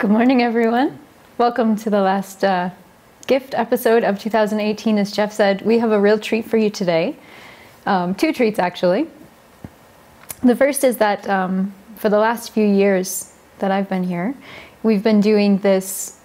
Good morning, everyone. Welcome to the last uh, gift episode of 2018. As Jeff said, we have a real treat for you today. Um, two treats, actually. The first is that um, for the last few years that I've been here, we've been doing this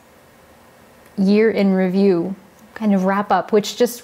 year in review kind of wrap up, which just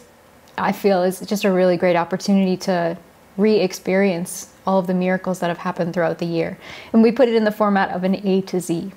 I feel is just a really great opportunity to re experience all of the miracles that have happened throughout the year. And we put it in the format of an A to Z.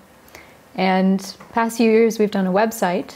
And past few years we've done a website,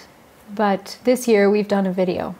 but this year we've done a video.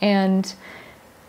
And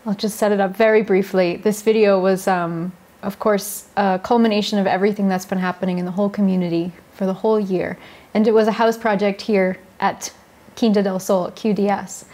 I'll just set it up very briefly. This video was, um, of course, a culmination of everything that's been happening in the whole community for the whole year. And it was a house project here at Quinta del Sol, QDS.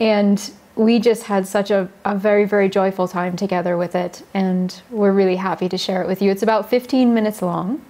And we just had such a, a very, very joyful time together with it. And we're really happy to share it with you. It's about 15 minutes long.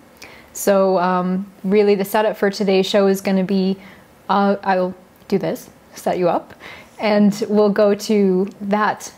So um, really the setup for today's show is going to be, uh, I'll do this, set you up, and we'll go to that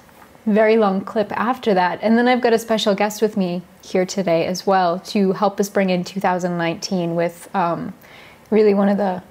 very long clip after that. And then I've got a special guest with me here today as well to help us bring in 2019 with um, really one of the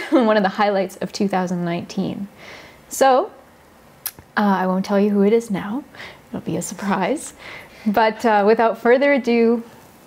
one of the highlights of 2019. So uh, I won't tell you who it is now. It'll be a surprise. But uh, without further ado,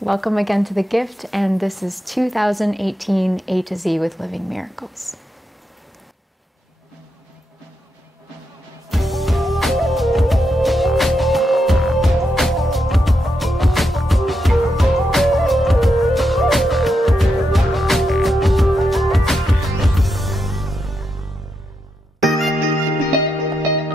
Welcome again to The Gift, and this is 2018 A to Z with Living Miracles.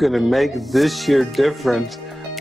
Going to make this year different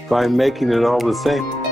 by making it all the same.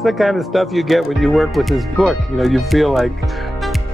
That's the kind of stuff you get when you work with this book. You know, you feel like,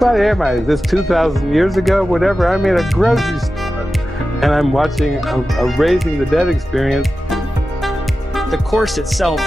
what am I? Is this 2,000 years ago? Whatever. I'm in a grocery store and I'm watching a, a Raising the Dead experience. The Course itself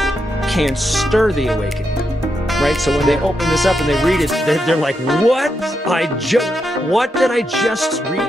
can stir the awakening, right? So when they open this up and they read it, they're like, what? I just, what did I just read?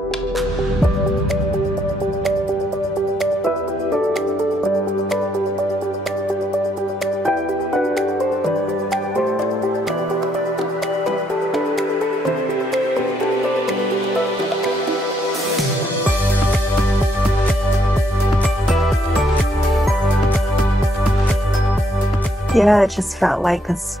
Yeah, it just felt like this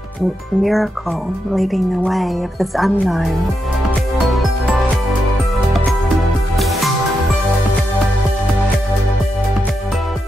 miracle leading the way of this unknown.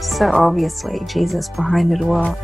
So obviously, Jesus behind it all.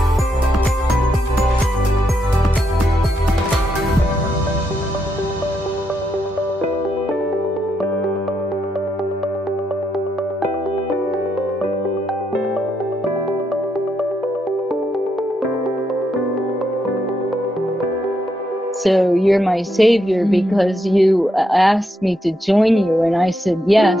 So you're my savior Mm-hmm. because you uh, asked me to join you. And i said yes.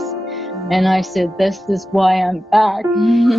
And i said this is why i'm back.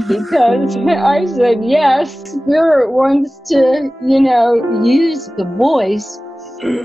Because i said yes spirit wants to you know use the voice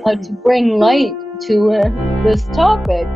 uh, to bring light to uh, this topic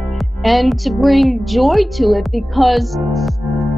and to bring joy to it because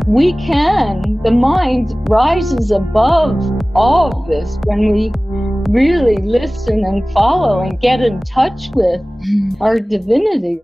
we can the mind rises above all of this when we really listen and follow and get in touch with our divinity.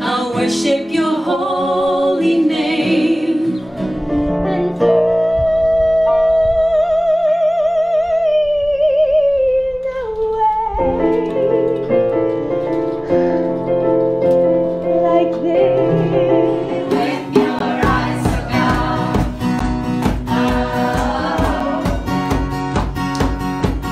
I worship your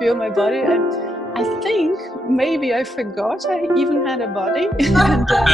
feel my body. And I think maybe I forgot I even had a body. and, uh,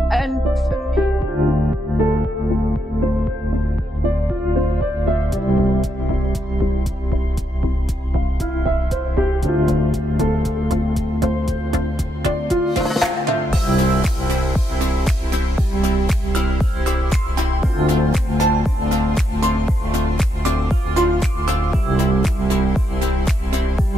and for me,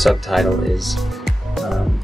subtitle is, um,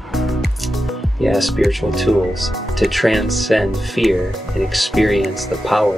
yeah, spiritual tools to transcend fear and experience the power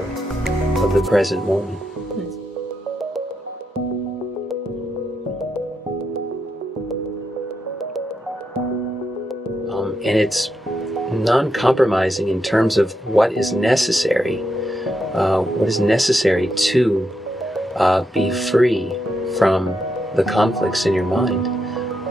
of the present moment. Um, and it's non compromising in terms of what is necessary, uh, what is necessary to uh, be free from the conflicts in your mind,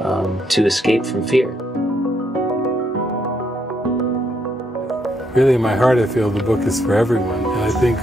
um, to escape from fear. Really, in my heart, I feel the book is for everyone. And I think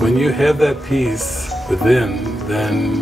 when you have that peace within, then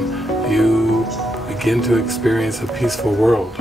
you begin to experience a peaceful world.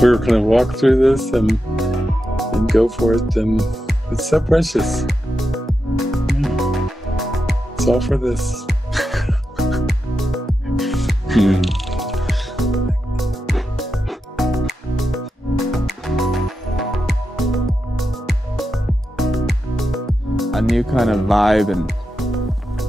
We're going to walk through this and, and go for it, and it's so precious. It's all for this. Hmm. a new kind of vibe and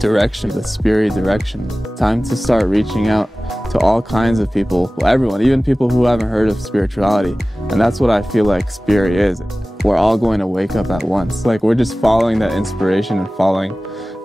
direction, the spirit direction. Time to start reaching out to all kinds of people, everyone, even people who haven't heard of spirituality. And that's what I feel like spirit is. We're all going to wake up at once. Like we're just following that inspiration and following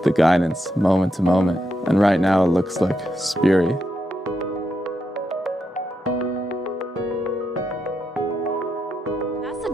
the guidance moment to moment. And right now it looks like spirit.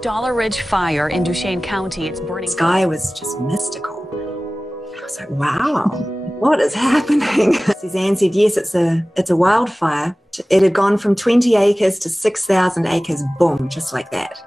Dollar Ridge Fire in Duchesne County. It's burning. sky was just mystical. I was like, wow, what is happening? Suzanne said, yes, it's a it's a wildfire. It had gone from 20 acres to 6,000 acres, boom, just like that.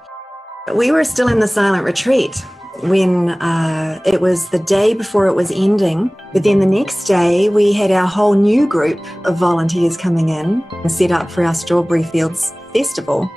We were still in the silent retreat when uh, it was the day before it was ending. But then the next day, we had our whole new group of volunteers coming in and set up for our Strawberry Fields Festival.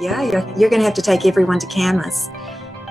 Yeah, you're, you're going to have to take everyone to Kamas.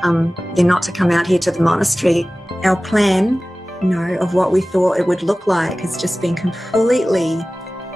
Um, they're not to come out here to the monastery. Our plan, you know, of what we thought it would look like has just been completely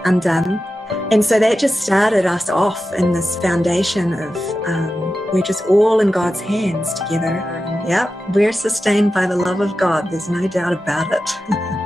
undone. And so that just started us off in this foundation of um, we're just all in God's hands together. And yep, we're sustained by the love of God. There's no doubt about it.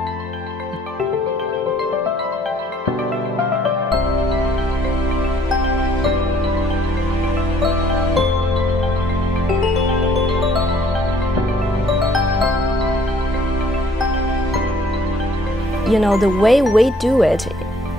you know the way we do it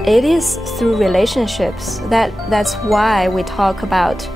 it is through relationships. That that's why we talk about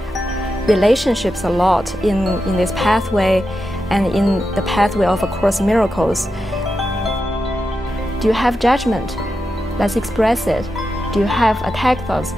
relationships a lot in in this pathway and in the pathway of a course miracles. Do you have judgment? Let's express it. Do you have attack thoughts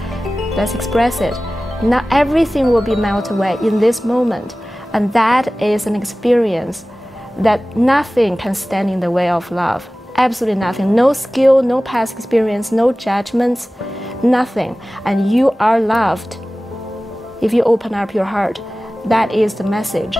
let's express it. Not everything will be melted away in this moment. And that is an experience that nothing can stand in the way of love absolutely nothing. No skill, no past experience, no judgments, nothing. And you are loved if you open up your heart. That is the message.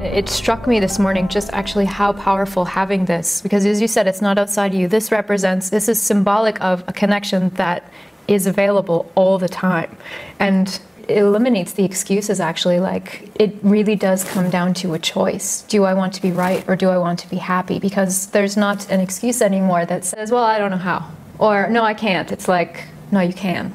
It struck me this morning just actually how powerful having this, because as you said, it's not outside you. This represents, this is symbolic of a connection that is available all the time. And eliminates the excuses actually. Like, it really does come down to a choice. Do I want to be right or do I want to be happy? Because there's not an excuse anymore that says, well, I don't know how. Or, no, I can't. It's like, no, you can,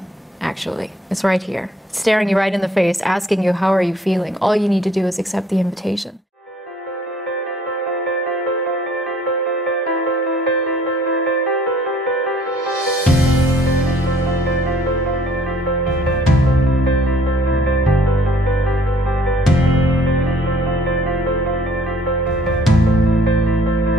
actually. It's right here staring you right in the face, asking you, How are you feeling? All you need to do is accept the invitation.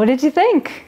What did you think?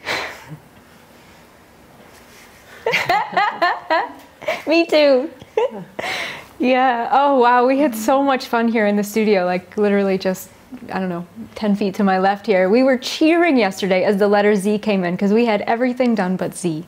Me too. yeah. Oh, wow. We had so much fun here in the studio, like literally just, I don't know, 10 feet to my left here. We were cheering yesterday as the letter Z came in because we had everything done but Z.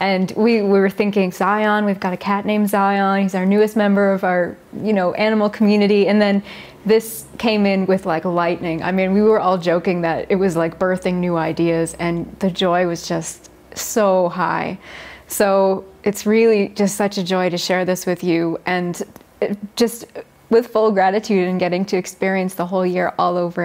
And we, we were thinking Zion, we've got a cat named Zion. He's our newest member of our, you know, animal community. And then this came in with like lightning. I mean, we were all joking that it was like birthing new ideas, and the joy was just so high. So it's really just such a joy to share this with you, and it just with full gratitude and getting to experience the whole year all over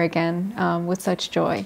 again um, with such joy.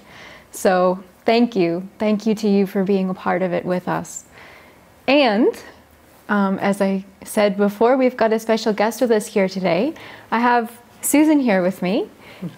So thank you. Thank you to you for being a part of it with us. And um, as I said before, we've got a special guest with us here today. I have Susan here with me,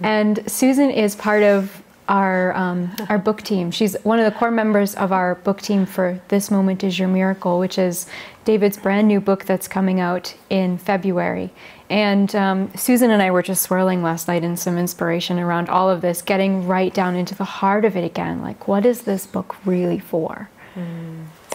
and Susan is part of our um, our book team. She's one of the core members of our book team for This Moment Is Your Miracle, which is David's brand new book that's coming out in February. And um, Susan and I were just swirling last night in some inspiration around all of this, getting right down into the heart of it again. Like, what is this book really for?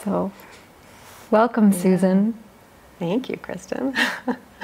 So, welcome, Susan. Thank you, Kristen.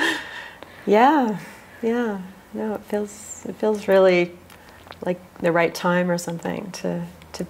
yeah, yeah. No, it feels it feels really like the right time or something to to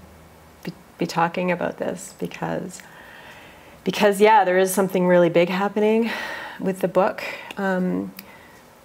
be, be talking about this because because yeah, there is something really big happening with the book. Um,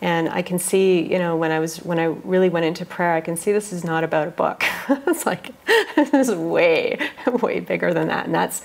and I can see, you know, when I was when I really went into prayer, I can see this is not about a book. it's like this is way, way bigger than that, and that's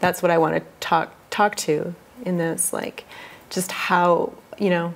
that's what I want to talk talk to in this, like just how you know,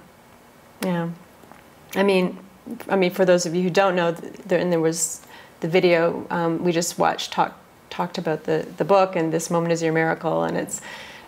yeah. I mean, I mean, for those of you who don't know, there, and there was the video um, we just watched talk talked about the the book, and this moment is your miracle, and it's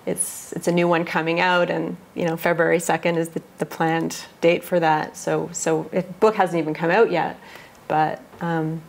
it's it's a new one coming out, and you know February second is the, the planned date for that. So so it book hasn't even come out yet, but um,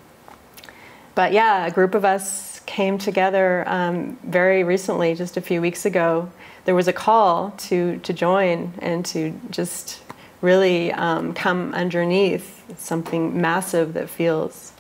but yeah, a group of us came together um, very recently, just a few weeks ago. There was a call to to join and to just really um, come underneath something massive that feels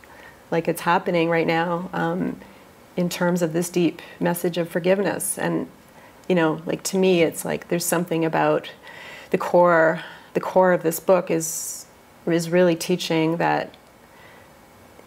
like it's happening right now um, in terms of this deep message of forgiveness. And you know like to me it's like there's something about the core the core of this book is is really teaching that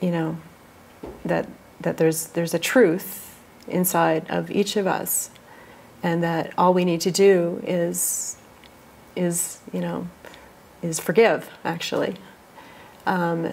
you know that that there's there's a truth inside of each of us and that all we need to do is is you know is forgive actually. Um,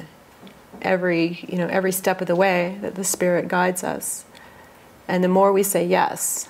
every you know every step of the way that the spirit guides us. And the more we say yes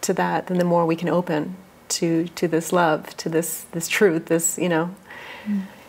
to that then the more we can open to to this love to this this truth this you know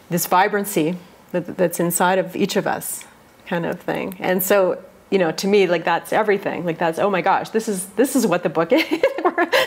this vibrancy that, that's inside of each of us kind of thing. And so you know to me like that's everything. Like that's oh my gosh this is this is what the book is.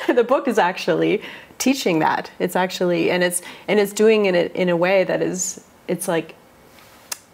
The book is actually teaching that. It's actually and it's and it's doing it in a way that is it's like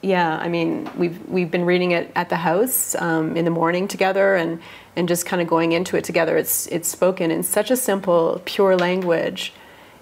yeah i mean we've we've been reading it at the house um, in the morning together and and just kind of going into it together. It's it's spoken in such a simple pure language.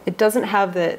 It doesn't have the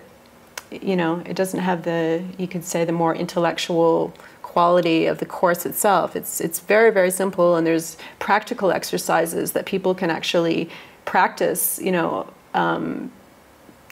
you know it doesn't have the you could say the more intellectual quality of the course itself. It's it's very very simple and there's practical exercises that people can actually practice you know um,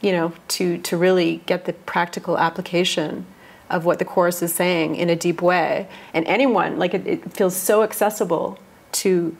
you know to to really get the practical application of what the course is saying in a deep way. And anyone like it, it feels so accessible to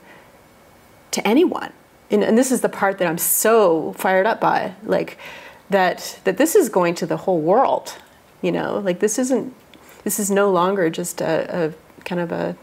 to anyone. And, and this is the part that i'm so fired up by like that that this is going to the whole world you know? Like this isn't this is no longer just a, a kind of a,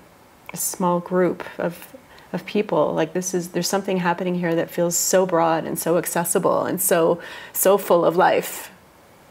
a small group of of people. Like this is there's something happening here that feels so broad and so accessible and so so full of life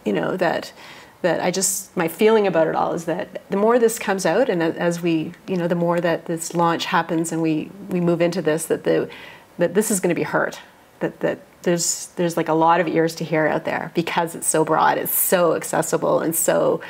you know that that I just my feeling about it all is that the more this comes out and as we you know the more that this launch happens and we we move into this that the that this is going to be heard that that there's there's like a lot of ears to hear out there because it's so broad it's so accessible and so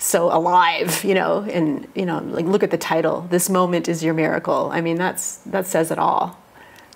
so alive you know and you know like look at the title this moment is your miracle. I mean that's that says it all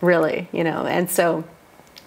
really you know and so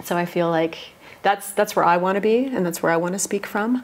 so i feel like that's that's where i want to be and that's where i want to speak from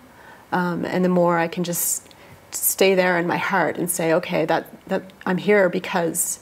um, and the more i can just stay there in my heart and say okay that that i'm here because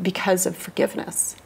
because of forgiveness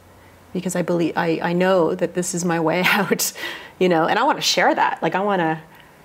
because i believe i, I know that this is my way out you know and i want to share that like i want to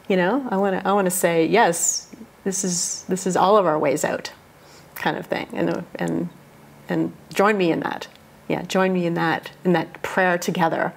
you know i want to i want to say yes this is this is all of our ways out kind of thing. And and and join me in that. Yeah join me in that in that prayer together.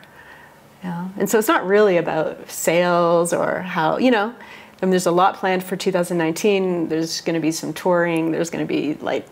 Yeah. And so it's not really about sales or how you know I mean, there's a lot planned for 2019. There's going to be some touring. There's going to be like,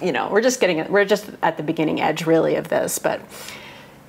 you know, we're just getting we're just at the beginning edge really of this, but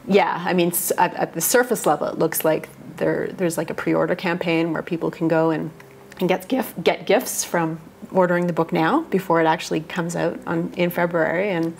yeah, I mean, at, the surface level, it looks like there there's like a pre-order campaign where people can go and, and get gift get gifts from ordering the book now before it actually comes out on in February and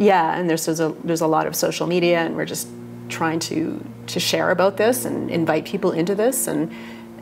yeah, and there's there's a there's a lot of social media, and we're just trying to to share about this and invite people into this and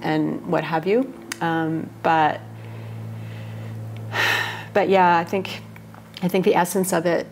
and what have you. Um, but but yeah, I think I think the essence of it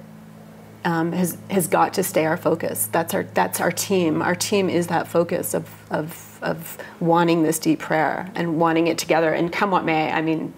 um, has has got to stay our focus. That's our that's our team. Our team is that focus of of of wanting this deep prayer and wanting it together. And come what may, I mean,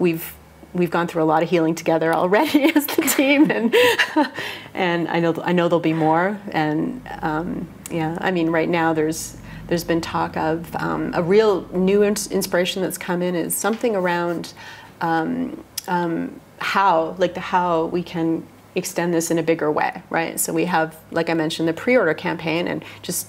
we've we've gone through a lot of healing together already as the team, and and I know I know there'll be more. And um, yeah, I mean, right now there's there's been talk of um, a real new ins- inspiration that's come in is something around um, um, how, like the how we can extend this in a bigger way, right? So we have, like I mentioned, the pre-order campaign and just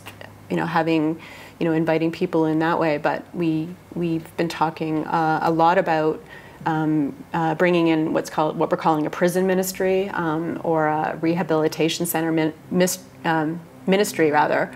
you know having you know inviting people in that way. But we we've been talking uh, a lot about. Um, uh, bringing in what's called what we're calling a prison ministry um, or a rehabilitation center min- mis- um, ministry rather,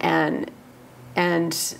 and and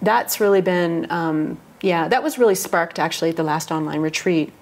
that's really been um, yeah that was really sparked actually at the last online retreat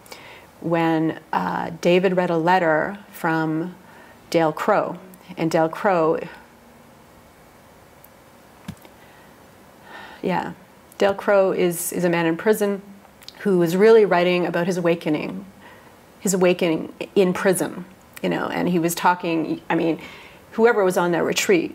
when uh, david read a letter from dale crow and dale crow yeah dale crow is, is a man in prison who is really writing about his awakening his awakening in prison you know and he was talking i mean whoever was on that retreat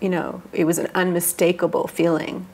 you know, it was an unmistakable feeling.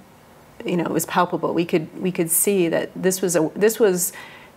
You know, it was palpable. We could we could see that this was a this was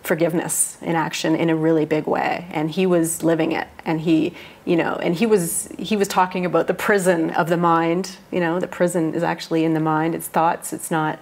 forgiveness in action in a really big way, and he was living it. And he, you know, and he was he was talking about the prison of the mind. You know, the prison is actually in the mind. It's thoughts. It's not,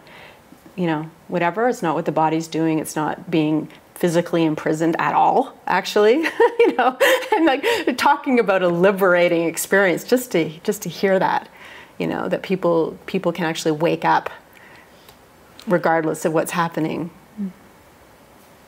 you know, whatever. It's not what the body's doing. It's not being physically imprisoned at all actually you know and like talking about a liberating experience just to just to hear that you know that people people can actually wake up regardless of what's happening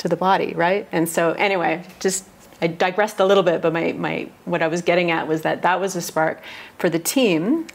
to the body right? And so anyway just i digressed a little bit but my, my what i was getting at was that that was a spark for the team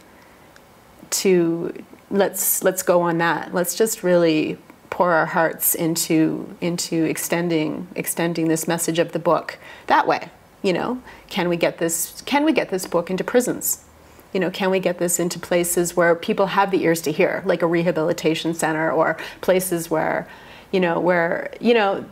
to let's let's go on that. Let's just really pour our hearts into into extending extending this message of the book that way you know? Can we get this can we get this book into prisons? You know can we get this into places where people have the ears to hear like a rehabilitation center or places where you know where you know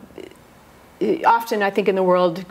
often i think in the world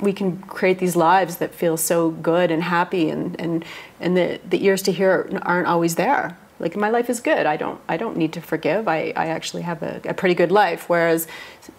we can create these lives that feel so good and happy and and and the the ears to hear aren't always there. Like my life is good. I don't i don't need to forgive. I i actually have a, a pretty good life. Whereas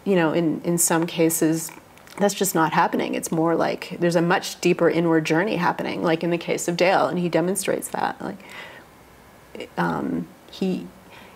you know in in some cases that's just not happening. It's more like there's a much deeper inward journey happening like in the case of dale and he demonstrates that. Like um, he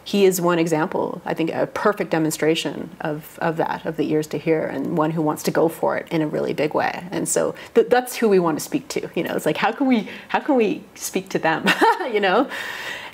he is one example, I think, a perfect demonstration of, of that, of the ears to hear, and one who wants to go for it in a really big way. And so th- that's who we want to speak to. You know, it's like how can we how can we speak to them? you know,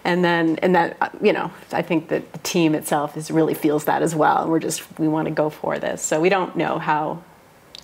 and then and that uh, you know, I think that the team itself is really feels that as well, and we're just we want to go for this. So we don't know how.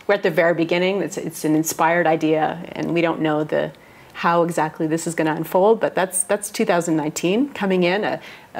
We're at the very beginning. It's it's an inspired idea, and we don't know the how exactly this is going to unfold, but that's that's 2019 coming in, a, a,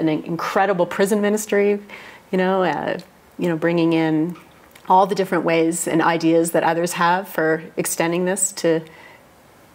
an incredible prison ministry, you know, uh, you know, bringing in all the different ways and ideas that others have for extending this to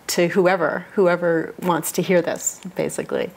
to whoever whoever wants to hear this, basically,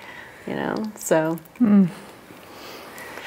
you know. So, Mm.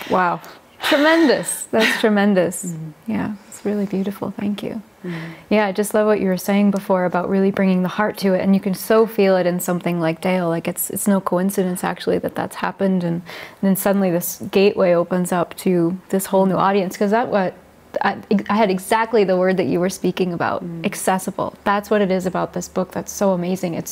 Wow. Tremendous. That's tremendous. Yeah, it's really beautiful. Thank you. Mm-hmm. Yeah, I just love what you were saying before about really bringing the heart to it, and you can so feel it in something like Dale. Like it's it's no coincidence actually that that's happened, and, and then suddenly this gateway opens up to this whole new audience. Because that what I, I had exactly the word that you were speaking about, mm. accessible. That's what it is about this book. That's so amazing. It's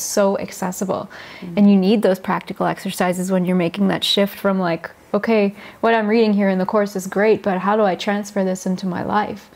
so accessible, mm. and you need those practical exercises when you're making that shift from like, okay, what I'm reading here in the course is great, but how do I transfer this into my life?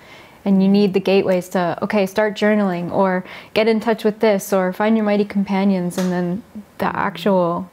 And you need the gateways to okay start journaling or get in touch with this or find your mighty companions and then the actual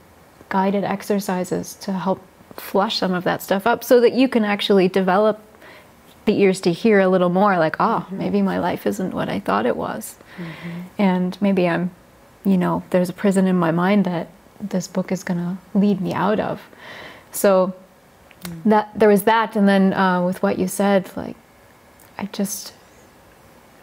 guided exercises to help flush some of that stuff up so that you can actually develop the ears to hear a little more like, oh, maybe my life isn't what I thought it was. Mm-hmm. And maybe I'm, you know, there's a prison in my mind that this book is going to lead me out of. So mm. that there was that. And then uh, with what you said, like, I just,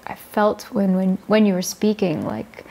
I felt when, when, when you were speaking, like,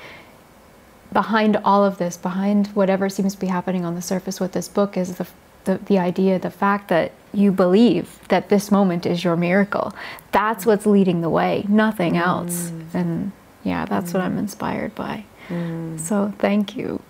behind all of this, behind whatever seems to be happening on the surface with this book, is the, the, the idea, the fact that you believe that this moment is your miracle. That's what's leading the way, nothing mm. else. And yeah, that's what mm. I'm inspired by. Mm. So thank you.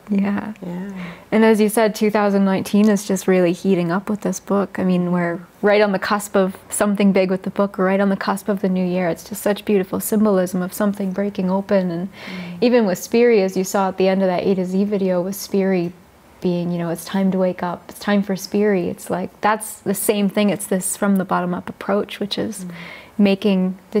Yeah. Yeah. And as you said, 2019 is just really heating up with this book. I mean, we're right on the cusp of something big with the book. Right on the cusp of the new year. It's just such beautiful symbolism of something breaking open. And mm. even with Spiri, as you saw at the end of that A to Z video, with Spiri being, you know, it's time to wake up. It's time for Spiri. It's like that's the same thing. It's this from the bottom up approach, which is mm. making the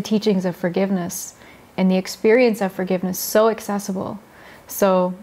teachings of forgiveness and the experience of forgiveness so accessible. So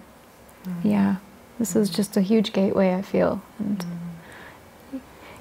yeah, this is just a huge gateway, I feel. And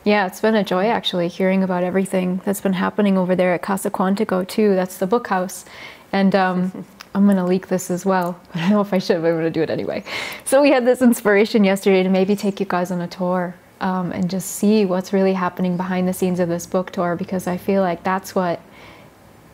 yeah, it's been a joy actually hearing about everything that's been happening over there at Casa Quantico too. That's the book house. And um, I'm going to leak this as well. I don't know if I should, but I'm going to do it anyway. So we had this inspiration yesterday to maybe take you guys on a tour um, and just see what's really happening behind the scenes of this book tour because I feel like that's what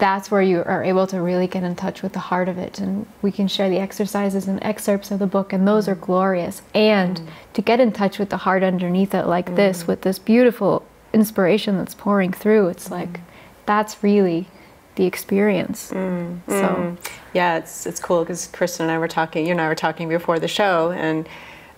that's where you are able to really get in touch with the heart of it. And we can share the exercises and excerpts of the book and those are mm. glorious. And mm. to get in touch with the heart underneath it like this mm. with this beautiful inspiration that's pouring through it's like that's really the experience. So Mm. Yeah, it's it's cool because Kristen and I were talking. You and I were talking before the show, and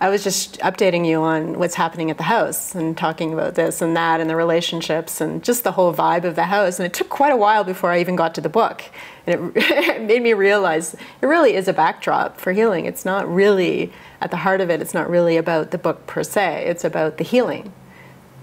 I was just updating you on what's happening at the house and talking about this and that and the relationships and just the whole vibe of the house. And it took quite a while before I even got to the book, and it, it made me realize it really is a backdrop for healing. It's not really at the heart of it. It's not really about the book per se. It's about the healing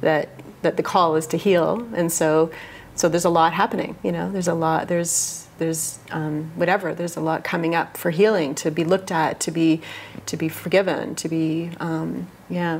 that that the call is to heal and so so there's a lot happening you know there's a lot there's there's um, whatever there's a lot coming up for healing to be looked at to be to be forgiven to be um, yeah.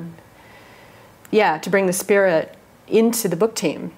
Yeah to bring the spirit into the book team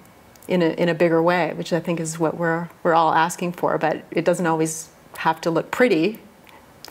in a, in a bigger way which i think is what we're we're all asking for but it doesn't always have to look pretty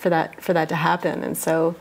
for that for that to happen. And so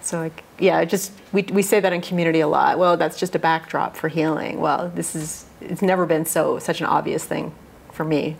so like yeah just we, we say that in community a lot. Well that's just a backdrop for healing. Well this is it's never been so such an obvious thing for me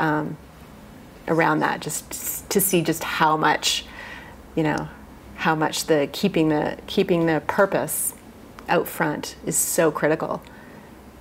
um, around that just to see just how much you know how much the keeping the keeping the purpose out front is so critical.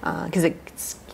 Because it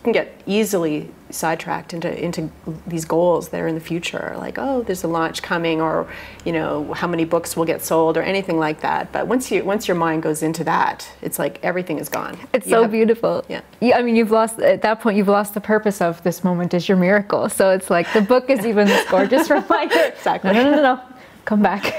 can get easily sidetracked into into these goals that are in the future like oh there's a launch coming or you know how many books will get sold or anything like that but once you once your mind goes into that it's like everything is gone It's You so have- beautiful. Yeah. Yeah, I mean, you've lost, at that point, you've lost the purpose of this moment is your miracle. So it's like the book is even this gorgeous reminder. Exactly. No, no, no, no. Come back.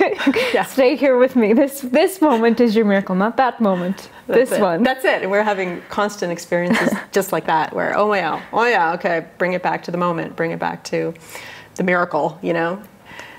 Stay here with me. This this moment is your miracle, not that moment. That's this it. one. That's it. And we're having constant experiences just like that, where oh yeah, oh yeah, okay, bring it back to the moment, bring it back to the miracle, you know.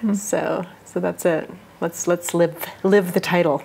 Hmm. So so that's it. Let's let's live live the title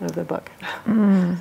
of the book. Mm.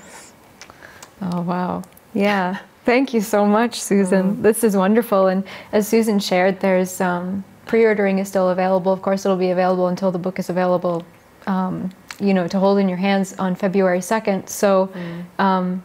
Oh, wow. Yeah. Thank you so much, Susan. This is wonderful. And as Susan shared, there's um, pre ordering is still available. Of course, it'll be available until the book is available, um, you know, to hold in your hands on February 2nd. So, um,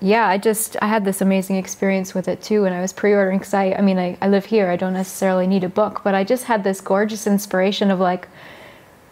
yeah, I just, I had this amazing experience with it too. And I was pre ordering because I, I mean, I, I live here. I don't necessarily need a book, but I just had this gorgeous inspiration of like,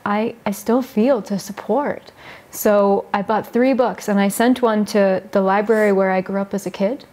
I, I still feel to support. So I bought three books and I sent one to the library where I grew up as a kid,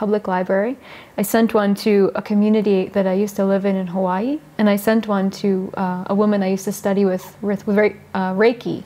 public library. I sent one to a community that I used to live in in Hawaii, and I sent one to uh, a woman I used to study with with, with uh, Reiki.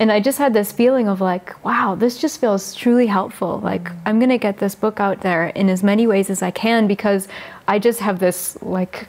And I just had this feeling of like, wow, this just feels truly helpful. Like I'm gonna get this book out there in as many ways as I can because I just have this like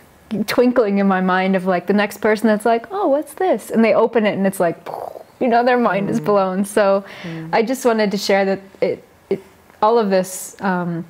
twinkling in my mind of like the next person that's like, oh, what's this? And they open it and it's like, you know, their mind is blown. So I just wanted to share that it, it all of this, um,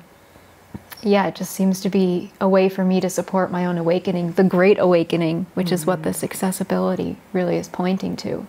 yeah, it just seems to be a way for me to support my own awakening, the great awakening, which is what this accessibility really is pointing to.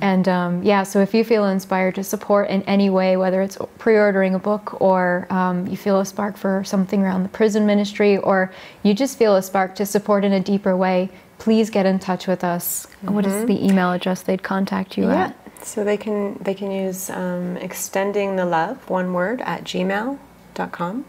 And um, yeah, so if you feel inspired to support in any way, whether it's pre ordering a book or um, you feel a spark for something around the prison ministry or you just feel a spark to support in a deeper way, please get in touch with us. What is Mhm. the email address they'd contact you yeah. at? So they can they can use um, extending the love one word at gmail.com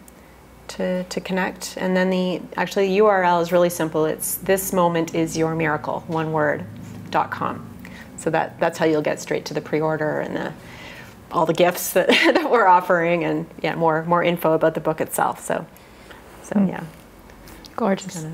to to connect, and then the actually the URL is really simple. It's this moment is your miracle one word dot com. So that that's how you'll get straight to the pre-order and the all the gifts that, that we're offering, and yeah, more more info about the book itself. So so Mm. yeah, Gorgeous.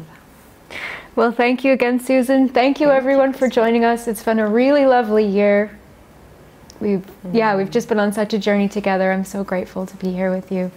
Well, thank you again, Susan. Thank you, everyone, for joining us. It's been a really lovely year. We've, yeah, we've just been on such a journey together. I'm so grateful to be here with you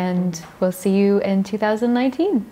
and we'll see you in 2019.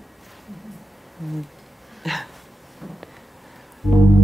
Mm -hmm.